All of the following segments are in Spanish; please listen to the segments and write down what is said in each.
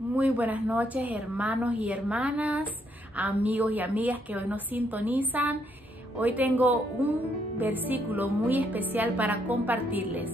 Muy buenas noches hermanos y hermanas, amigos y amigas que hoy nos sintonizan. Hoy tengo un versículo muy especial para compartirles,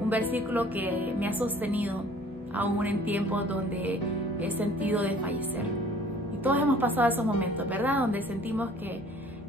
un versículo que me ha sostenido aún en tiempos donde he sentido de fallecer. Y todos hemos pasado esos momentos, ¿verdad? Donde sentimos que,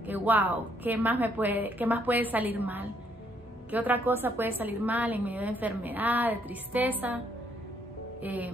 que wow, ¿qué más, me puede, ¿qué más puede salir mal? ¿Qué otra cosa puede salir mal en medio de enfermedad, de tristeza? Eh,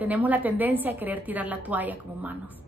tenemos la tendencia a querer tirar la toalla como humanos.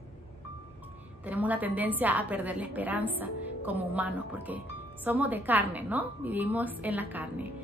Tenemos la tendencia a perder la esperanza como humanos porque somos de carne, ¿no? Vivimos en la carne.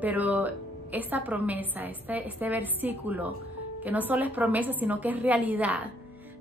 Pero esta promesa, este, este versículo, que no solo es promesa, sino que es realidad,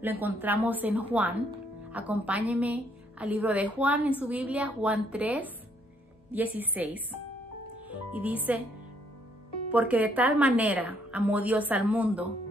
lo encontramos en Juan. Acompáñeme al libro de Juan en su Biblia, Juan 3, 16. Y dice, porque de tal manera amó Dios al mundo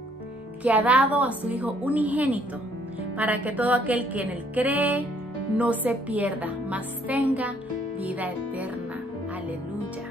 que ha dado a su Hijo unigénito, para que todo aquel que en él cree no se pierda, mas tenga vida eterna. Aleluya.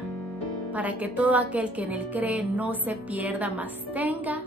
Para que todo aquel que en él cree no se pierda, mas tenga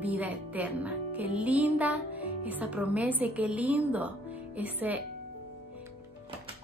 vida eterna. Qué linda esa promesa y qué lindo ese,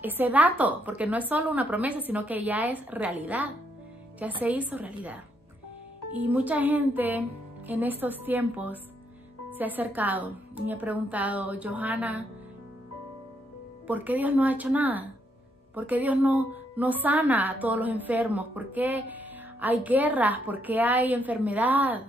ese dato, porque no es solo una promesa, sino que ya es realidad, ya se hizo realidad. Y mucha gente en estos tiempos se ha acercado y me ha preguntado, Johanna, ¿por qué Dios no ha hecho nada? ¿Por qué Dios no, no sana a todos los enfermos? ¿Por qué hay guerras? ¿Por qué hay enfermedad?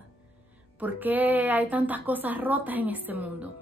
¿Por qué hay tantas cosas rotas en este mundo?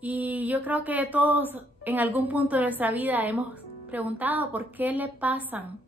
Y yo creo que todos en algún punto de nuestra vida hemos preguntado por qué le pasan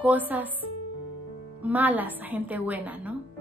cosas malas a gente buena, ¿no?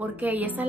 ¿Por qué? Y esa es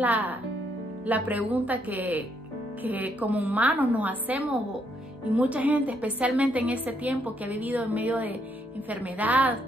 la, pregunta que, que, como humanos nos hacemos y mucha gente, especialmente en ese tiempo que ha vivido en medio de enfermedad,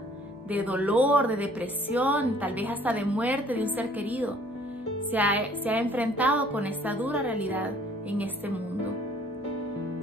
de dolor, de depresión, tal vez hasta de muerte de un ser querido, se ha, se ha enfrentado con esta dura realidad en este mundo.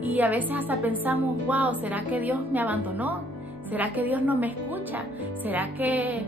Y a veces hasta pensamos, wow, ¿será que Dios me abandonó? ¿Será que Dios no me escucha? ¿Será que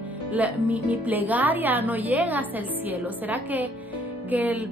mi, plegaria no llega hasta el cielo? ¿Será que, que,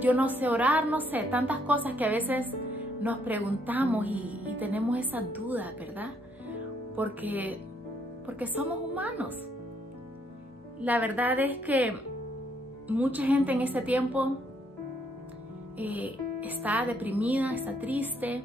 yo no sé orar? No sé, tantas cosas que a veces nos preguntamos y, tenemos esa duda, ¿verdad? Porque, porque somos humanos. La verdad es que mucha gente en este tiempo eh, está deprimida, está triste.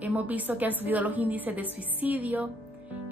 Hemos visto que han subido los índices de suicidio,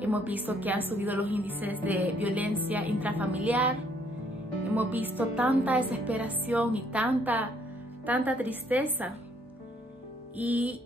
Hemos visto que han subido los índices de violencia intrafamiliar. Hemos visto tanta desesperación y tanta, tanta tristeza. Y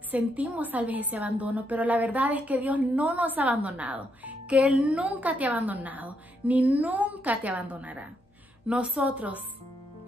sentimos tal vez ese abandono, pero la verdad es que Dios no nos ha abandonado, que Él nunca te ha abandonado, ni nunca te abandonará. Nosotros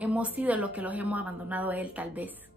hemos sido los que los hemos abandonado a Él tal vez.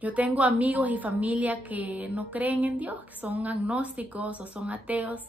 Yo tengo amigos y familia que no creen en Dios, que son agnósticos o son ateos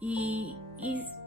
y,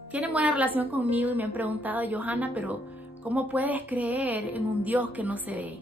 tienen buena relación conmigo y me han preguntado, Johanna, pero ¿cómo puedes creer en un Dios que no se ve?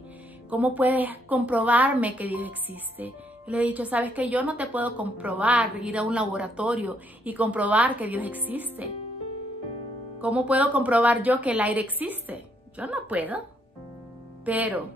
¿Cómo puedes comprobarme que Dios existe? le he dicho, sabes que yo no te puedo comprobar, ir a un laboratorio y comprobar que Dios existe. ¿Cómo puedo comprobar yo que el aire existe? Yo no puedo. Pero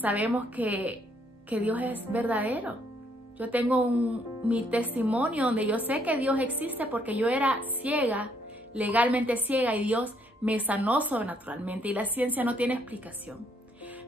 sabemos que, Dios es verdadero. Yo tengo mi testimonio donde yo sé que Dios existe porque yo era ciega, legalmente ciega, y Dios me sanó sobrenaturalmente y la ciencia no tiene explicación.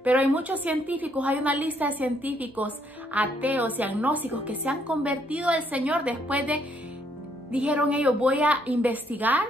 Pero hay muchos científicos, hay una lista de científicos ateos y agnósticos que se han convertido al Señor después de, dijeron ellos, voy a investigar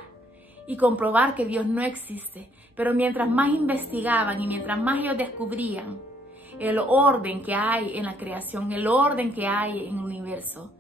y comprobar que Dios no existe. Pero mientras más investigaban y mientras más ellos descubrían el orden que hay en la creación, el orden que hay en el universo,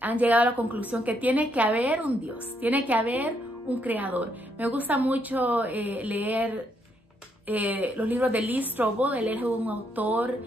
han llegado a la conclusión que tiene que haber un Dios, tiene que haber un creador. Me gusta mucho eh, leer eh, los libros de Lee Strobel, él es un autor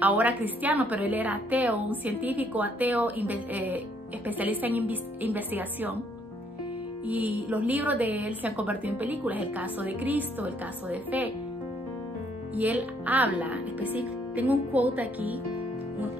ahora cristiano, pero él era ateo, un científico ateo, eh, especialista en investigación. Y los libros de él se han convertido en películas, el caso de Cristo, el caso de fe y él habla específico. Tengo un quote aquí,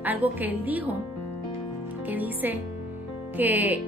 algo que él dijo, que dice que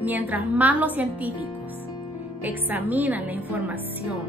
mientras más los científicos examinan la información,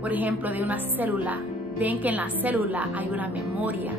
por ejemplo, de una célula, ven que en la célula hay una memoria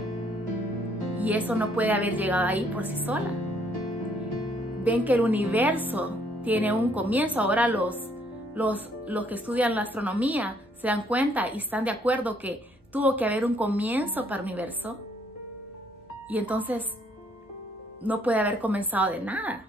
y eso no puede haber llegado ahí por sí sola. Ven que el universo tiene un comienzo. Ahora los, los, los que estudian la astronomía se dan cuenta y están de acuerdo que tuvo que haber un comienzo para el universo. Y entonces no puede haber comenzado de nada.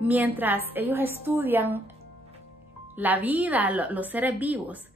Mientras ellos estudian la vida, los seres vivos,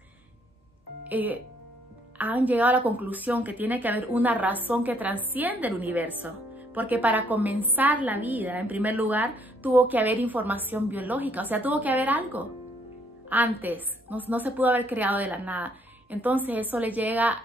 eh, han llegado a la conclusión que tiene que haber una razón que transciende el universo. Porque para comenzar la vida, en primer lugar, tuvo que haber información biológica, o sea, tuvo que haber algo antes, no se pudo haber creado de la nada. Entonces eso le llega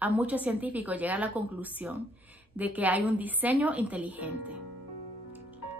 a muchos científicos, llega a la conclusión de que hay un diseño inteligente.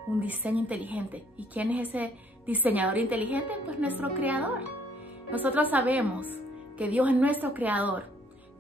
Un diseño inteligente. ¿Y quién es ese diseñador inteligente? Pues nuestro creador. Nosotros sabemos que Dios es nuestro creador.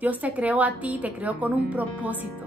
Dios te creó a ti, te creó con un propósito.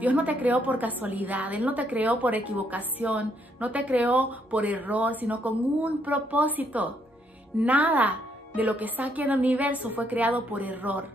Dios no te creó por casualidad, Él no te creó por equivocación, no te creó por error, sino con un propósito. Nada de lo que está aquí en el universo fue creado por error.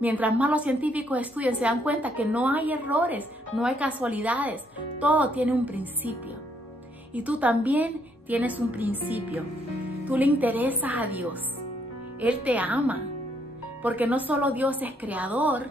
Mientras más los científicos estudian, se dan cuenta que no hay errores, no hay casualidades, todo tiene un principio. Y tú también tienes un principio. Tú le interesas a Dios. Él te ama. Porque no solo Dios es creador,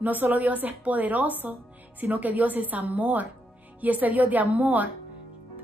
no solo Dios es poderoso, sino que Dios es amor. Y ese Dios de amor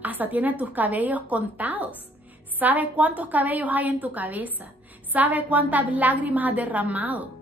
hasta tiene tus cabellos contados. Sabe cuántos cabellos hay en tu cabeza. Sabe cuántas lágrimas has derramado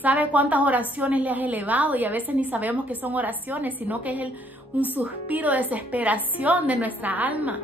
sabe cuántas oraciones le has elevado y a veces ni sabemos que son oraciones, sino que es un suspiro de desesperación de nuestra alma.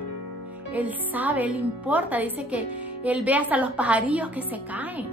Él sabe, Él importa, dice que Él ve hasta los pajarillos que se caen.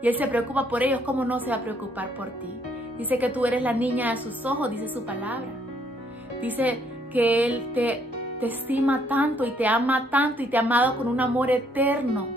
Y Él se preocupa por ellos, ¿cómo no se va a preocupar por ti? Dice que tú eres la niña de sus ojos, dice su palabra. Dice que Él te, te estima tanto y te ama tanto y te ha amado con un amor eterno.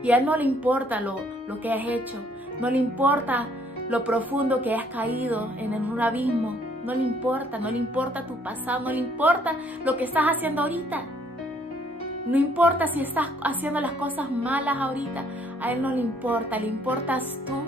Y a Él no le importa lo, lo que has hecho, no le importa lo profundo que has caído en un abismo. No le importa, no le importa tu pasado, no le importa lo que estás haciendo ahorita. No importa si estás haciendo las cosas malas ahorita. A Él no le importa, le importas tú.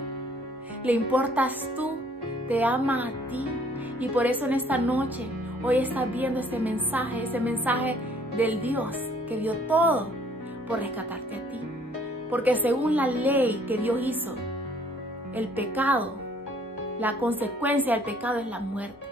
Le importas tú, te ama a ti. Y por eso en esta noche, hoy estás viendo ese mensaje, ese mensaje del Dios que dio todo por rescatarte a ti. Porque según la ley que Dios hizo, el pecado, la consecuencia del pecado es la muerte.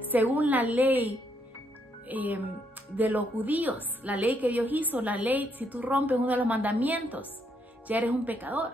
Según la ley em, de los judíos, la ley que Dios hizo, la ley, si tú rompes uno de los mandamientos, ya eres un pecador.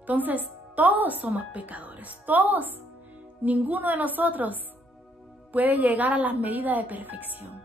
Entonces, todos somos pecadores, todos. Ninguno de nosotros puede llegar a las medidas de perfección.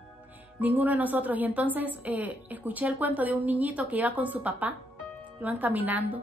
Ninguno de nosotros. Y entonces eh, escuché el cuento de un niñito que iba con su papá, iban caminando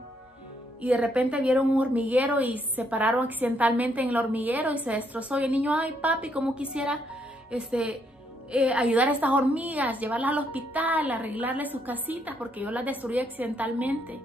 y de repente vieron un hormiguero y se pararon accidentalmente en el hormiguero y se destrozó. Y el niño, ay papi, como quisiera este, eh, ayudar a estas hormigas, llevarlas al hospital, arreglarles sus casitas porque yo las destruí accidentalmente.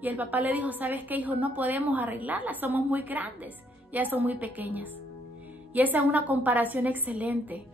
Y el papá le dijo, ¿sabes qué, hijo? No podemos arreglarlas, somos muy grandes, ya son muy pequeñas. Y esa es una comparación excelente.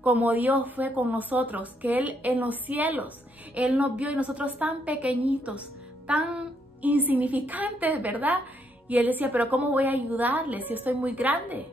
Como Dios fue con nosotros, que Él en los cielos, Él nos vio y nosotros tan pequeñitos, tan insignificantes, ¿verdad? Y él decía, pero ¿cómo voy a ayudarle si estoy muy grande?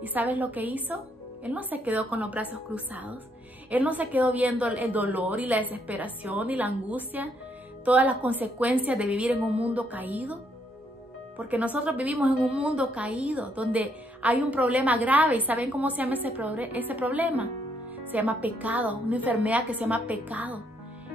¿Y sabes lo que hizo? Él no se quedó con los brazos cruzados. Él no se quedó viendo el dolor y la desesperación y la angustia, todas las consecuencias de vivir en un mundo caído. Porque nosotros vivimos en un mundo caído, donde hay un problema grave. ¿Y saben cómo se llama ese, ese problema? Se llama pecado, una enfermedad que se llama pecado.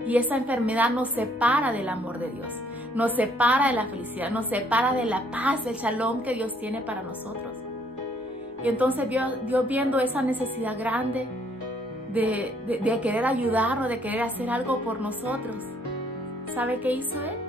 Y esa enfermedad nos separa del amor de Dios nos separa de la felicidad, nos separa de la paz, del shalom que Dios tiene para nosotros. Y entonces Dios, viendo esa necesidad grande de, de, querer ayudarnos, de querer hacer algo por nosotros, ¿sabe qué hizo Él?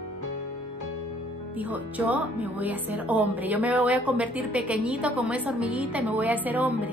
Dijo, yo me voy a hacer hombre, yo me voy a convertir pequeñito como esa hormiguita y me voy a hacer hombre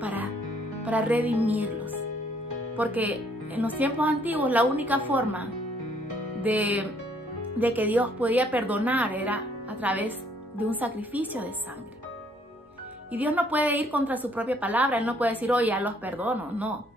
para, para redimirlos. Porque en los tiempos antiguos la única forma de de que Dios podía perdonar era a través de un sacrificio de sangre. Y Dios no puede ir contra su propia palabra, Él no puede decir, oye, ya los perdono, no.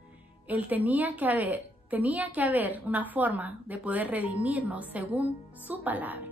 Él tenía que haber tenía que haber una forma de poder redimirnos según su palabra.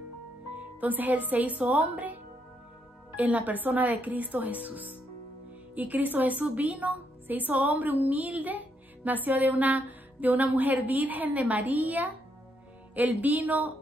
Entonces Él se hizo hombre en la persona de Cristo Jesús. Y Cristo Jesús vino, se hizo hombre humilde, nació de una, de una mujer virgen de María. Él vino,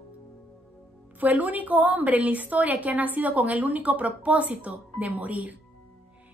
fue el único hombre en la historia que ha nacido con el único propósito de morir.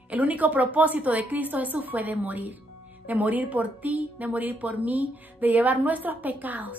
El único propósito de Cristo Jesús fue de morir, de morir por ti, de morir por mí, de llevar nuestros pecados,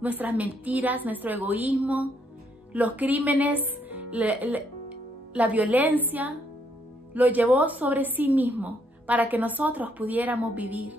nuestras mentiras, nuestro egoísmo, los crímenes, la, violencia, lo llevó sobre sí mismo para que nosotros pudiéramos vivir,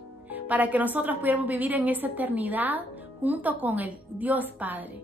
para que nosotros pudiéramos vivir en esa eternidad junto con el Dios Padre.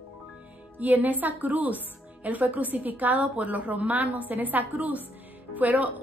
Y en esa cruz, Él fue crucificado por los romanos, en esa cruz fueron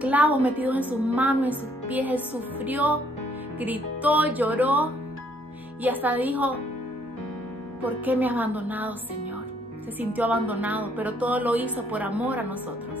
clavos metidos en sus manos, en sus pies. Él sufrió, gritó, lloró y hasta dijo, ¿por qué me has abandonado, Señor? Se sintió abandonado, pero todo lo hizo por amor a nosotros.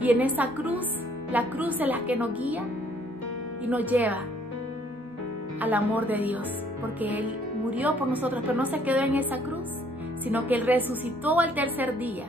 Y en esa cruz, la cruz es la que nos guía y nos lleva al amor de Dios, porque Él murió por nosotros, pero no se quedó en esa cruz, sino que Él resucitó al tercer día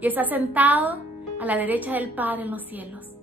y está sentado a la derecha del Padre en los cielos.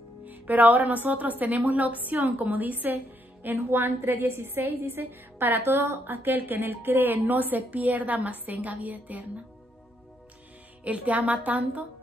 Pero ahora nosotros tenemos la opción, como dice en Juan 3:16, dice, para todo aquel que en Él cree no se pierda, mas tenga vida eterna. Él te ama tanto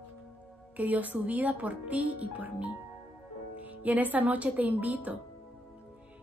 que dio su vida por ti y por mí. Y en esta noche te invito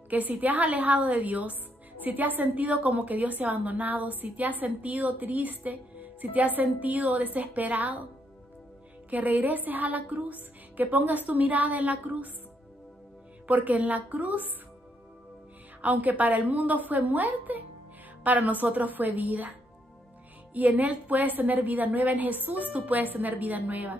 que si te has alejado de Dios, si te has sentido como que Dios te ha abandonado, si te has sentido triste, si te has sentido desesperado, que regreses a la cruz, que pongas tu mirada en la cruz. Porque en la cruz, aunque para el mundo fue muerte, para nosotros fue vida. Y en Él puedes tener vida nueva, en Jesús tú puedes tener vida nueva.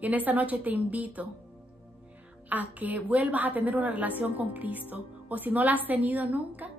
Y en esta noche te invito a que vuelvas a tener una relación con Cristo. O si no la has tenido nunca,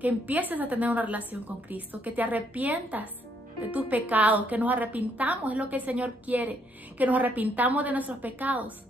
que empieces a tener una relación con Cristo, que te arrepientas de tus pecados, que nos arrepintamos, es lo que el Señor quiere, que nos arrepintamos de nuestros pecados,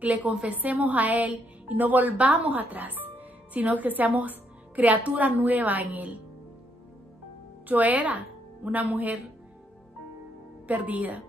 que le confesemos a Él y no volvamos atrás, sino que seamos criatura nueva en Él. Yo era una mujer perdida.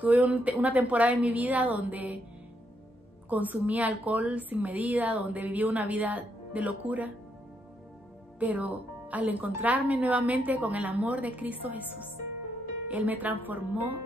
Tuve una temporada en mi vida donde consumía alcohol sin medida, donde vivía una vida de locura, pero al encontrarme nuevamente con el amor de Cristo Jesús. Él me transformó,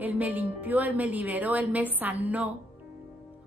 Él me limpió, Él me liberó, Él me sanó.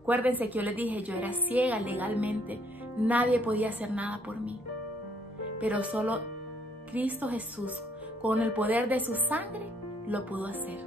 Acuérdense que yo les dije, yo era ciega legalmente, nadie podía hacer nada por mí. Pero solo Cristo Jesús, con el poder de su sangre, lo pudo hacer.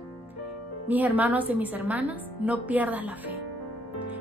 Mis hermanos y mis hermanas, no pierdas la fe.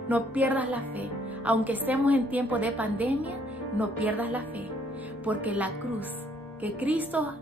No pierdas la fe. Aunque estemos en tiempo de pandemia, no pierdas la fe porque la cruz que Cristo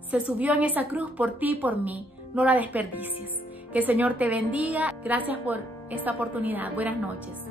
se subió en esa cruz por ti y por mí, no la desperdicies. Que el Señor te bendiga. Gracias por esta oportunidad. Buenas noches.